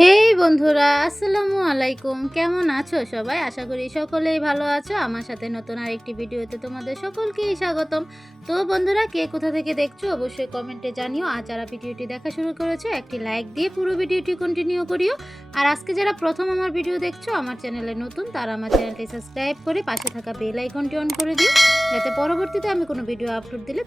হেই বন্ধুরা, আসসালামু আলাইকুম। কেমন আছো সবাই? আশা করি সকলেই ভালো আছো। আমার সাথে নতুন আরেকটি ভিডিওতে তোমাদের সকলকেই স্বাগতম। তো বন্ধুরা, কে কোথা থেকে দেখছ অবশ্যই কমেন্টে জানিও। আর যারা ভিডিওটি দেখা শুরু করেছ, একটি লাইক দিয়ে পুরো ভিডিওটি কন্টিনিউ করিও। আর আজকে যারা প্রথম আমার ভিডিও দেখছ, আমার চ্যানেলে নতুন, তারা আমার চ্যানেলটি সাবস্ক্রাইব করে পাশে থাকা বেল আইকনটি অন করে দিও। যাতে পরবর্তীতে আমি কোনো ভিডিও আপলোড দিলে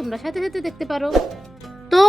তোমরা সাথে সাথে দেখতে পারো।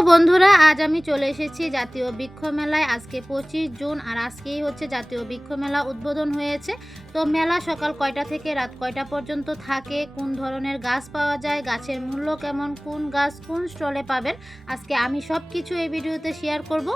বন্ধুরা, আজ আমি চলে এসেছি জাতীয় বৃক্ষ মেলায়। আজকে পঁচিশ জুন আর আজকেই হচ্ছে জাতীয় বৃক্ষ মেলা উদ্বোধন হয়েছে। তো মেলা সকাল কয়টা থেকে রাত কয়টা পর্যন্ত থাকে? কোন ধরনের গাছ পাওয়া যায়? গাছের মূল্য কেমন? কোন গাছ কোন স্টলে পাবেন? আজকে আমি সব কিছু এই ভিডিওতে শেয়ার করব।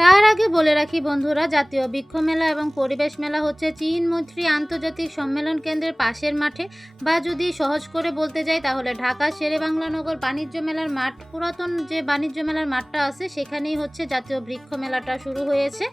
তার আগে বলে রাখি বন্ধুরা, জাতীয় বৃক্ষ মেলা এবং পরিবেশ মেলা হচ্ছে চীন মৈত্রী আন্তর্জাতিক সম্মেলন কেন্দ্রের পাশের মাঠে বা যদি সহজ করে বলতে যাই তাহলে ঢাকা শেরে বাংলানগর বাণিজ্য মেলার মাঠ, পুরাতন যে বাণিজ্য মেলার মাঠটা আছে সেখানেই হচ্ছে জাতীয় বৃক্ষ মেলাটা শুরু হয়েছে।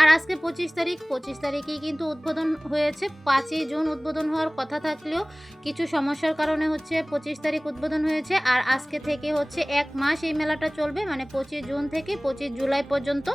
আর আজকে পঁচিশ তারিখ, পঁচিশ তারিখেই কিন্তু উদ্বোধন হয়েছে। পাঁচই জুন উদ্বোধন হওয়ার কথা থাকলেও কিছু সমস্যার কারণে হচ্ছে পঁচিশ তারিখ উদ্বোধন হয়েছে। আর আজকে থেকে হচ্ছে এক মাস এই মেলাটা চলবে মানে পঁচিশ জুন থেকে পঁচিশ জুলাই পর্যন্ত।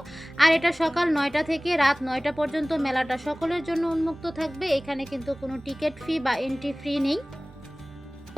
আর এটা সকাল নয়টা থেকে রাত নয়টা পর্যন্ত মেলাটা সকলের জন্য উন্মুক্ত থাকবে। এখানে কিন্তু কোনো টিকিট ফি বা এন্ট্রি ফ্রি নেই।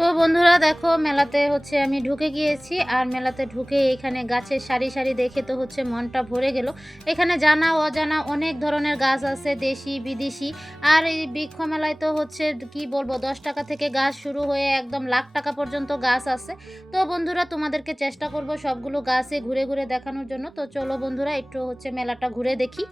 তো বন্ধুরা দেখো, মেলাতে হচ্ছে আমি ঢুকে গিয়েছি, আর মেলাতে ঢুকে এখানে গাছের সারি সারি দেখে তো হচ্ছে মনটা ভরে গেল। এখানে জানা অজানা অনেক ধরনের গাছ আছে, দেশি, বিদেশি, আর এই বৃক্ষ মেলায় তো হচ্ছে কি বলব, দশ টাকা থেকে গাছ শুরু হয়ে একদম লাখ টাকা পর্যন্ত গাছ আছে। তো বন্ধুরা তোমাদেরকে চেষ্টা করব সবগুলো গাছে ঘুরে ঘুরে দেখানোর জন্য। তো চলো বন্ধুরা, একটু হচ্ছে মেলাটা ঘুরে দেখি।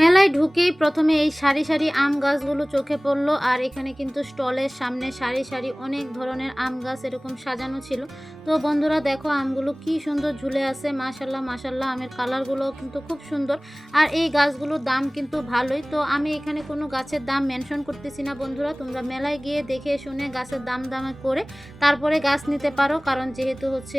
মেলায় ঢুকেই প্রথমে এই সারি সারি আম গাছগুলো চোখে পড়ল, আর এখানে কিন্তু স্টলের সামনে সারি সারি অনেক ধরনের আম গাছ এরকম সাজানো ছিল। তো বন্ধুরা, দেখো আমগুলো কি সুন্দর ঝুলে আছে মাশাল্লাহ মাশাল্লাহ আমের কালারগুলো কিন্তু খুব সুন্দর। আর এই গাছগুলোর দাম কিন্তু ভালোই। তো আমি এখানে কোনো গাছের দাম মেনশন করতেছি না বন্ধুরা, তোমরা মেলায় গিয়ে দেখে শুনে গাছের দাম দামে করে তারপরে গাছ নিতে পারো, কারণ যেহেতু হচ্ছে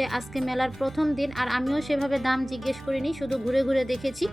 আজকে মেলার প্রথম দিন, আর আমিও সেভাবে দাম জিজ্ঞেস করিনি, শুধু ঘুরে ঘুরে দেখেছি।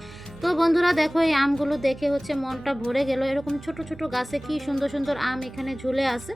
তো বন্ধুরা, দেখো এই আমগুলো দেখে হচ্ছে মনটা ভরে গেল। এরকম ছোট ছোট গাছে কি সুন্দর সুন্দর আম এখানে ঝুলে আছে।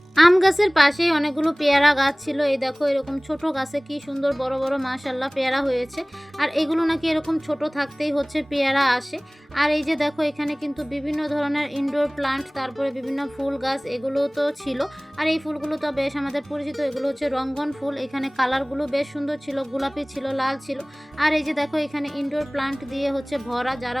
আম গাছের পাশেই অনেকগুলো পেয়ারা গাছ ছিল। এই দেখো, এরকম ছোট গাছে কি সুন্দর বড় বড় মাশাল্লাহ পেয়ারা হয়েছে। আর এগুলো নাকি এরকম ছোট থাকতেই হচ্ছে পেয়ারা আসে। আর এই যে দেখো, এখানে কিন্তু বিভিন্ন ধরনের ইনডোর প্লান্ট তারপরে বিভিন্ন ফুল গাছ এগুলো তো ছিল। আর এই ফুলগুলো তো বেশ আমাদের পরিচিত, এগুলো হচ্ছে রঙ্গন ফুল। এখানে কালারগুলো বেশ সুন্দর ছিল, গোলাপি ছিল, লাল ছিল। আর এই যে দেখো, এখানে ইনডোর প্লান্ট দিয়ে হচ্ছে ভরা। যারা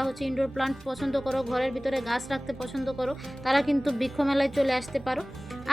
হচ্ছে ইনডোর প্লান্ট পছন্দ করো, ঘরের ভিতরে গাছ রাখতে পছন্দ করো, তারা কিন্তু বৃক্ষ মেলায় চলে আসতে পারো।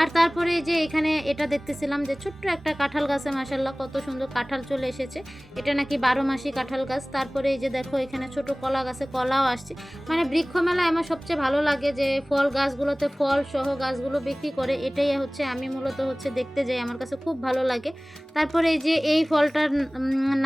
আর তারপরে যে এখানে এটা দেখতেছিলাম যে ছোট্ট একটা কাঁঠাল গাছে মাসাল্লাহ কত সুন্দর কাঁঠাল চলে এসেছে। এটা নাকি বারো মাসি কাঁঠাল গাছ। তারপরে এই যে দেখো, এখানে ছোট কলা গাছে কলাও আসছে। মানে বৃক্ষ মেলায় আমার সবচেয়ে ভালো লাগে যে ফল গাছগুলোতে ফল সহ গাছগুলো বিক্রি করে, এটাই হচ্ছে আমি মূলত হচ্ছে দেখতে যাই, আমার কাছে খুব ভালো লাগে। তারপরে এই যে এই ফলটার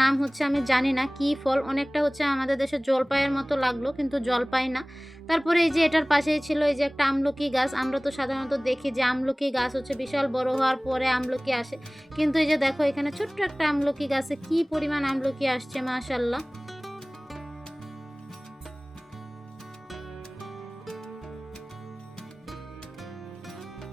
নাম হচ্ছে আমি জানি না কি ফল, অনেকটা হচ্ছে আমাদের দেশে জলপাইয়ের মতো লাগল, কিন্তু জলপাই না। তারপরে এই যে এটার পাশেই ছিল এই যে একটা আমলকি গাছ, আমরা তো সাধারণত দেখি যে আমলকি গাছ হচ্ছে বিশাল বড় হওয়ার পরে আমলকি আসে। কিন্তু এই যে দেখো এখানে ছোট্ট একটা আমলকি গাছে কি পরিমাণ আমলকি আসছে, মাশাল্লাহ।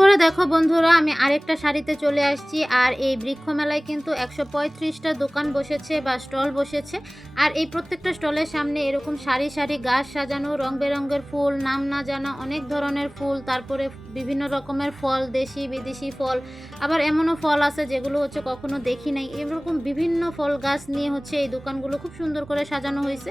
তারপরে দেখো বন্ধুরা, আমি আরেকটা শাড়িতে চলে আসছি আর এই বৃক্ষ মেলায় কিন্তু একশো পঁয়ত্রিশটা দোকান বসেছে বা স্টল বসেছে। আর এই প্রত্যেকটা স্টলের সামনে এরকম সারি সারি গাছ সাজানো, রং বেরঙের ফুল, নাম না জানা অনেক ধরনের ফুল, তারপরে বিভিন্ন রকমের ফল, দেশি, বিদেশি ফল, আবার এমনও ফল আছে যেগুলো হচ্ছে কখনো দেখি নাই। এরকম বিভিন্ন ফল গাছ নিয়ে হচ্ছে এই দোকানগুলো খুব সুন্দর করে সাজানো হয়েছে।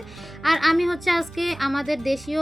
আর আমি হচ্ছে আজকে আমাদের দেশীয়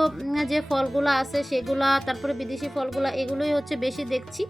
যে ফলগুলো আছে সেগুলা, তারপরে বিদেশি ফলগুলো, এগুলোই হচ্ছে বেশি দেখছি।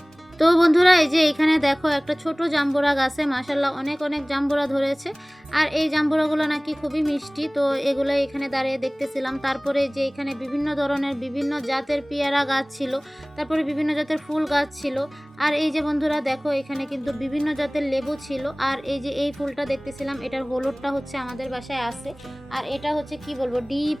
তো বন্ধুরা, এই যে এখানে দেখো একটা ছোট জাম্বুরা গাছে মাসাল্লাহ অনেক অনেক জাম্বুরা ধরেছে। আর এই জাম্বুরাগুলো নাকি খুবই মিষ্টি, তো এগুলো এখানে দাঁড়িয়ে দেখতেছিলাম। তারপরে যে এখানে বিভিন্ন ধরনের বিভিন্ন জাতের পেয়ারা গাছ ছিল, তারপরে বিভিন্ন জাতের ফুল গাছ ছিল। আর এই যে বন্ধুরা, দেখো এখানে কিন্তু বিভিন্ন জাতের লেবু ছিল। আর এই যে এই ফুলটা দেখতেছিলাম, এটার হলুদটা হচ্ছে আমাদের বাসায় আছে। আর এটা হচ্ছে কি বলব, ডিপ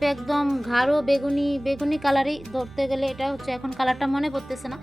একদম গাঢ় বেগুনি বেগুনি কালারই ধরতে গেলে এটা হচ্ছে এখন কালারটা মনে পড়তেছে না।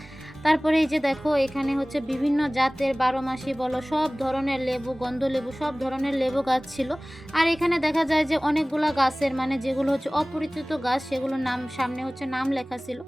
তারপরে এই যে দেখো এখানে হচ্ছে বিভিন্ন জাতের বারো মাসি বলো, সব ধরনের লেবু, গন্ধ লেবু, সব ধরনের লেবু গাছ ছিল। আর এখানে দেখা যায় যে অনেকগুলো গাছের মানে যেগুলো হচ্ছে অপরিচিত গাছ, সেগুলোর নাম, সামনে হচ্ছে নাম লেখা ছিল।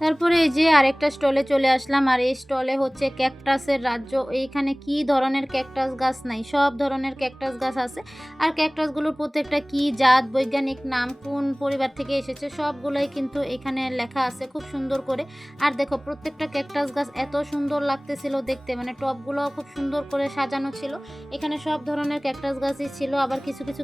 তারপরে এই যে আরেকটা স্টলে চলে আসলাম, আর এই স্টলে হচ্ছে ক্যাকটাসের রাজ্য। এইখানে কি ধরনের ক্যাকটাস গাছ নাই? সব ধরনের ক্যাকটাস গাছ আছে। আর ক্যাকটাসগুলোর প্রত্যেকটা কি জাত, বৈজ্ঞানিক নাম, কোন পরিবার থেকে এসেছে, সবগুলোই কিন্তু এখানে লেখা আছে খুব সুন্দর করে। আর দেখো, প্রত্যেকটা ক্যাকটাস গাছ এত সুন্দর লাগতেছিল দেখতে। মানে টবগুলোও খুব সুন্দর করে সাজানো ছিল। এখানে সব ধরনের ক্যাকটাস গাছই ছিল। আবার কিছু কিছু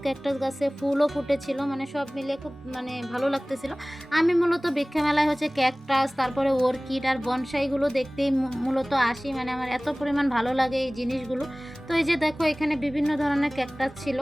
ক্যাকটাস গাছে ফুলও ফুটেছিল। মানে সব মিলে খুব মানে ভালো লাগতেছিল। আমি মূলত বৃক্ষা মেলায় হচ্ছে ক্যাকটাস তারপরে অর্কিড আর বনসাইগুলো দেখতেই মূলত আসি। মানে আমার এত পরিমাণ ভালো লাগে এই জিনিসগুলো। তো এই যে দেখো, এখানে বিভিন্ন ধরনের ক্যাকটাস ছিল।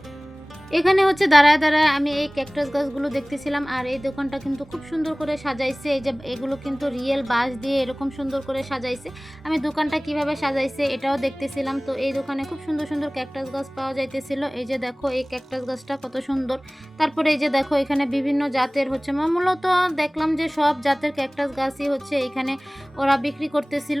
এখানে হচ্ছে দাঁড়ায় দাঁড়ায় আমি এই ক্যাকটাস গাছগুলো দেখতেছিলাম, আর এই দোকানটা কিন্তু খুব সুন্দর করে সাজাইছে। এই যে এগুলো কিন্তু রিয়েল বাঁশ দিয়ে এরকম সুন্দর করে সাজাইছে। আমি দোকানটা কীভাবে সাজাইছে এটাও দেখতেছিলাম। তো এই দোকানে খুব সুন্দর সুন্দর ক্যাকটাস গাছ পাওয়া যাইতেছিল। এই যে দেখো, এই ক্যাকটাস গাছটা কত সুন্দর। তারপরে এই যে দেখো, এখানে বিভিন্ন জাতের হচ্ছে, মূলত দেখলাম যে সব জাতের ক্যাকটাস গাছই হচ্ছে এখানে ওরা বিক্রি করতেছিল।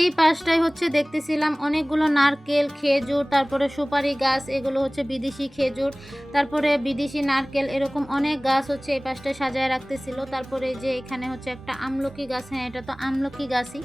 এই পাশটায় হচ্ছে দেখতেছিলাম অনেকগুলো নারকেল, খেজুর, তারপরে সুপারি গাছ, এগুলো হচ্ছে বিদেশি খেজুর, তারপরে বিদেশি নারকেল, এরকম অনেক গাছ হচ্ছে এই পাশটায় সাজায় রাখতেছিল। তারপরে যে এখানে হচ্ছে একটা আমলকি গাছ হ্যাঁ এটা তো আমলকি গাছই।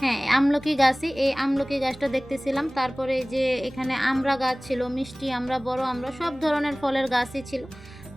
হ্যাঁ আমলকি গাছই, এই আমলকি গাছটা দেখতেছিলাম। তারপরে যে এখানে আমড়া গাছ ছিল, মিষ্টি আমরা বড় আমরা সব ধরনের ফলের গাছই ছিল।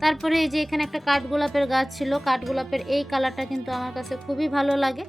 তারপরে এই যে এখানে একটা কাঠগোলাপের গাছ ছিল কাঠগোলাপের এই কালারটা কিন্তু আমার কাছে খুবই ভালো লাগে।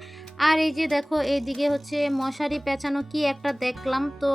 আর এই যে দেখো, এইদিকে হচ্ছে মশারি পেঁচানো কি একটা দেখলাম, তো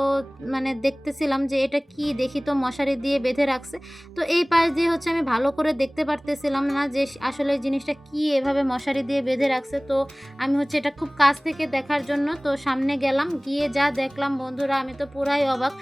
মানে দেখতেছিলাম যে এটা কি দেখি তো মশারি দিয়ে বেঁধে রাখছে। তো এই পাশ দিয়ে হচ্ছে আমি ভালো করে দেখতে পারতেছিলাম না যে আসলে জিনিসটা কি এভাবে মশারি দিয়ে বেঁধে রাখছে। তো আমি হচ্ছে এটা খুব কাছ থেকে দেখার জন্য, তো সামনে গেলাম, গিয়ে যা দেখলাম বন্ধুরা, আমি তো পুরাই অবাক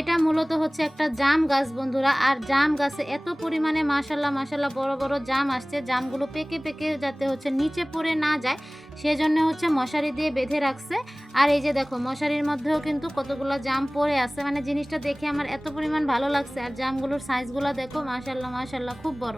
এটা মূলত হচ্ছে একটা জাম গাছ বন্ধুরা, আর জাম গাছে এত পরিমাণে মাশাল্লাহ মাশাল্লাহ বড় বড় জাম আসছে, জামগুলো পেকে পেকে যাতে হচ্ছে নিচে পড়ে না যায়, সেজন্য হচ্ছে মশারি দিয়ে বেঁধে রাখছে। আর এই যে দেখো, মশারির মধ্যেও কিন্তু কতগুলো জাম পড়ে আছে মানে জিনিসটা দেখে আমার এত পরিমাণ ভালো লাগছে, আর জামগুলোর সাইজগুলো দেখো, মাশাল্লাহ মাশাল্লাহ, খুব বড়।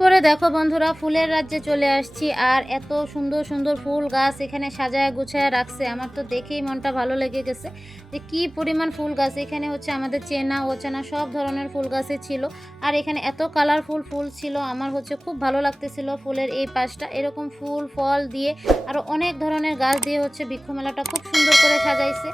তারপরে দেখো বন্ধুরা, ফুলের রাজ্যে চলে আসছি আর এত সুন্দর সুন্দর ফুল গাছ এখানে সাজায় গুছায় রাখছে। আমার তো দেখেই মনটা ভালো লেগে গেছে যে কি পরিমাণ ফুল গাছ। এখানে হচ্ছে আমাদের চেনা, অচেনা সব ধরনের ফুল গাছে ছিল। আর এখানে এত কালারফুল ফুল ছিল, আমার হচ্ছে খুব ভালো লাগতেছিল ফুলের এই পাশটা। এরকম ফুল, ফল দিয়ে আরও অনেক ধরনের গাছ দিয়ে হচ্ছে বৃক্ষ মেলাটা খুব সুন্দর করে সাজাইছে।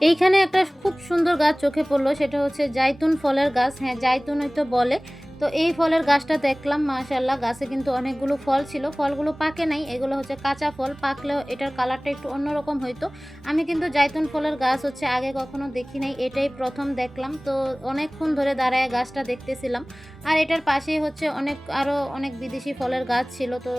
এইখানে একটা খুব সুন্দর গাছ চোখে পড়ল, সেটা হচ্ছে জাইতুন ফলের গাছ। হ্যাঁ জাইতুন হয়তো বলে। তো এই ফলের গাছটা দেখলাম মাশাল্লাহ গাছে কিন্তু অনেকগুলো ফল ছিল। ফলগুলো পাকে নাই, এগুলো হচ্ছে কাঁচা ফল, পাকলেও এটার কালারটা একটু অন্যরকম হইতো। আমি কিন্তু জাইতুন ফলের গাছ হচ্ছে আগে কখনো দেখি নাই, এটাই প্রথম দেখলাম। তো অনেকক্ষণ ধরে দাঁড়ায় গাছটা দেখতেছিলাম। আর এটার পাশেই হচ্ছে অনেক আরও অনেক বিদেশি ফলের গাছ ছিল, তো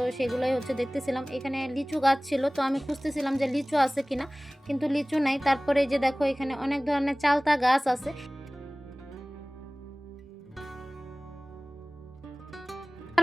সেগুলোই হচ্ছে দেখতেছিলাম। এখানে লিচু গাছ ছিল, তো আমি খুঁজতেছিলাম যে লিচু আছে কিনা, কিন্তু লিচু নাই। তারপরে যে দেখো, এখানে অনেক ধরনের চালতা গাছ আছে।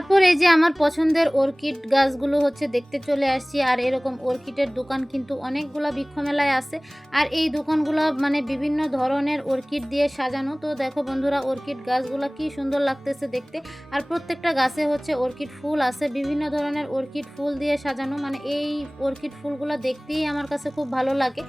তারপর এই যে আমার পছন্দের অর্কিড গাছগুলো হচ্ছে দেখতে চলে আসছি, আর এরকম অর্কিডের দোকান কিন্তু অনেকগুলো বৃক্ষমেলায় আছে। আর এই দোকানগুলো মানে বিভিন্ন ধরনের অর্কিড দিয়ে সাজানো। তো দেখো বন্ধুরা, অর্কিড গাছগুলো কি সুন্দর লাগতেছে দেখতে। আর প্রত্যেকটা গাছে হচ্ছে অর্কিড ফুল আছে, বিভিন্ন ধরনের অর্কিড ফুল দিয়ে সাজানো। মানে এই অর্কিড ফুলগুলো দেখতেই আমার কাছে খুব ভালো লাগে।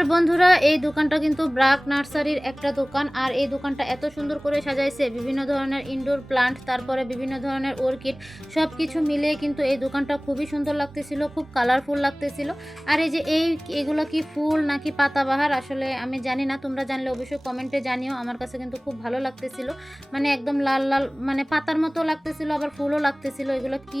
আর বন্ধুরা, এই দোকানটা কিন্তু ব্রাক নার্সারির একটা দোকান, আর এই দোকানটা এত সুন্দর করে সাজাইছে, বিভিন্ন ধরনের ইনডোর প্লান্ট তারপরে বিভিন্ন ধরনের অর্কিড সব কিছু মিলিয়ে কিন্তু এই দোকানটা খুবই সুন্দর লাগতেছিল, খুব কালারফুল লাগতেছিল। আর এই যে এই, এগুলো কি ফুল নাকি পাতাবাহার, আসলে আমি জানি না, তোমরা জানলে অবশ্যই কমেন্টে জানিও, আমার কাছে কিন্তু খুব ভালো লাগতেছিল। মানে একদম লাল লাল মানে পাতার মতো লাগতেছিল, আবার ফুলও লাগতেছিল, এগুলো কি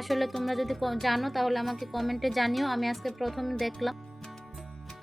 আসলে তোমরা যদি জানো তাহলে আমাকে কমেন্টে জানিও, আমি আজকে প্রথম দেখলাম।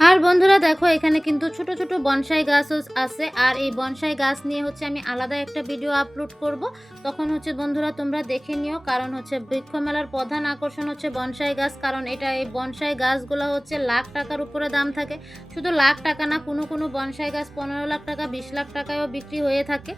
আর বন্ধুরা দেখো, এখানে কিন্তু ছোট ছোট বনসাই গাছও আছে। আর এই বনসাই গাছ নিয়ে হচ্ছে আমি আলাদা একটা ভিডিও আপলোড করব। তখন হচ্ছে বন্ধুরা তোমরা দেখে নিও, কারণ হচ্ছে বৃক্ষ মেলার প্রধান আকর্ষণ হচ্ছে বনসাই গাছ, কারণ এটা এই বনসাই গাছগুলো হচ্ছে লাখ টাকার উপরে দাম থাকে। শুধু লাখ টাকা না, কোনো কোনো বনসাই গাছ পনেরো লাখ টাকা, বিশ লাখ টাকায়ও বিক্রি হয়ে থাকে।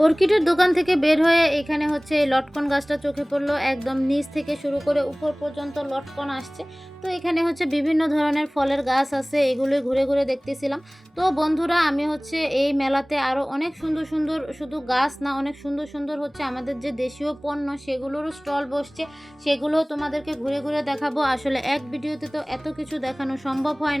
অর্কিডের দোকান থেকে বের হয়ে এখানে হচ্ছে এই লটকন গাছটা চোখে পড়ল। একদম নিচ থেকে শুরু করে উপর পর্যন্ত লটকন আসছে। তো এখানে হচ্ছে বিভিন্ন ধরনের ফলের গাছ আছে, এগুলোই ঘুরে ঘুরে দেখতেছিলাম। তো বন্ধুরা, আমি হচ্ছে এই মেলাতে আরও অনেক সুন্দর সুন্দর শুধু গাছ না, অনেক সুন্দর সুন্দর হচ্ছে আমাদের যে দেশীয় পণ্য, সেগুলোরও স্টল বসছে। সেগুলো তোমাদেরকে ঘুরে ঘুরে দেখাবো। আসলে এক ভিডিওতে তো এত কিছু দেখানো সম্ভব হয়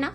না।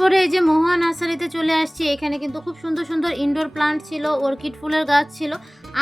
তারপরে এই যে মহুয়া নার্সারিতে চলে আসছি, এখানে কিন্তু খুব সুন্দর সুন্দর ইনডোর প্লান্ট ছিল, অর্কিড ফুলের গাছ ছিল,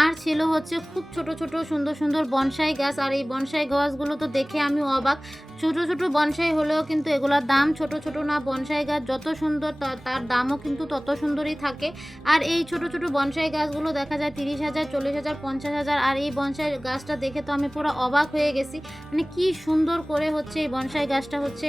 আর ছিল হচ্ছে খুব ছোট ছোট সুন্দর সুন্দর বনসাই গাছ, আর এই বনসাই গাছগুলো তো দেখে আমি অবাক ছোট ছোট বনসাই হলেও কিন্তু এগুলোর দাম ছোট ছোট না। বনসাই গাছ যত সুন্দর তার দামও কিন্তু তত সুন্দরই থাকে। আর এই ছোট ছোট বনসাই গাছগুলো দেখা যায় তিরিশ হাজার, চল্লিশ হাজার, পঞ্চাশ হাজার। আর এই বনসাই গাছটা দেখে তো আমি পুরো অবাক হয়ে গেছি। মানে কি সুন্দর করে হচ্ছে এই বনসাই গাছটা হচ্ছে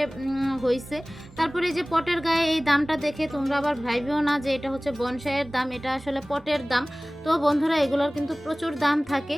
হয়েছে তারপরে এই যে পটের গায়ে এই দামটা দেখে তোমরা আবার ভাইবেও না যে এটা হচ্ছে বনসাইয়ের দাম, এটা আসলে পটের দাম। তো বন্ধুরা, এগুলোর কিন্তু প্রচুর দাম থাকে।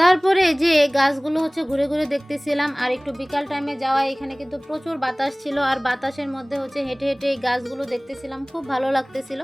তারপরে যে গাছগুলো হচ্ছে ঘুরে ঘুরে দেখতেছিলাম, আর একটু বিকাল টাইমে যাওয়া, এখানে কিন্তু প্রচুর বাতাস ছিল, আর বাতাসের মধ্যে হচ্ছে হেঁটে হেঁটে এই গাছগুলো দেখতেছিলাম, খুব ভালো লাগতেছিল।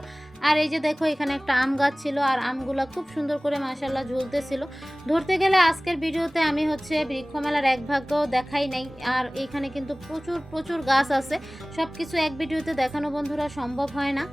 আর এই যে দেখো, এখানে একটা আম গাছ ছিল, আর আমগুলো খুব সুন্দর করে মাসাল্লাহ ঝুলতেছিল। ধরতে গেলে আজকের ভিডিওতে আমি হচ্ছে বৃক্ষমেলার এক ভাগও দেখাই নাই, আর এখানে কিন্তু প্রচুর প্রচুর গাছ আছে। সব কিছু এক ভিডিওতে দেখানো বন্ধুরা সম্ভব হয় না।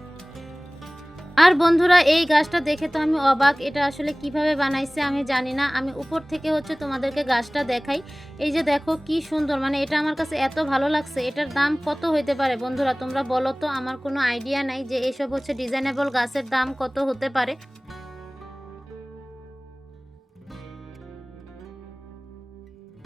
আর বন্ধুরা, এই গাছটা দেখে তো আমি অবাক। এটা আসলে কীভাবে বানাইছে আমি জানি না। আমি উপর থেকে হচ্ছে তোমাদেরকে গাছটা দেখাই। এই যে দেখো কি সুন্দর মানে এটা আমার কাছে এত ভালো লাগছে। এটার দাম কত হইতে পারে বন্ধুরা? তোমরা বলো তো, আমার কোনো আইডিয়া নাই যে এসব হচ্ছে ডিজাইনেবল গাছের দাম কত হতে পারে।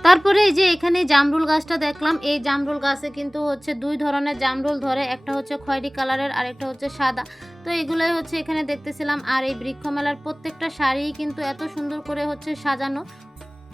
তারপরে এই যে এখানে জামরুল গাছটা দেখলাম, এই জামরুল গাছে কিন্তু হচ্ছে দুই ধরনের জামরুল ধরে, একটা হচ্ছে খয়েরি কালারের আর একটা হচ্ছে সাদা। তো এগুলোই হচ্ছে এখানে দেখতেছিলাম, আর এই বৃক্ষ মেলার প্রত্যেকটা শাড়ি কিন্তু এত সুন্দর করে হচ্ছে সাজানো।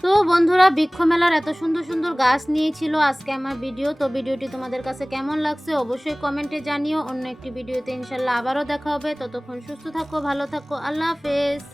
তো বন্ধুরা বৃক্ষ মেলার এত সুন্দর সুন্দর গাছ নিয়েছিল আজকে আমার ভিডিও। তো ভিডিওটি তোমাদের কাছে কেমন লাগছে অবশ্যই কমেন্টে জানিও। অন্য একটি ভিডিওতে ইনশাল্লাহ আবারও দেখা হবে। ততক্ষণ সুস্থ থাকো, ভালো থাকো, আল্লাহ হাফেজ।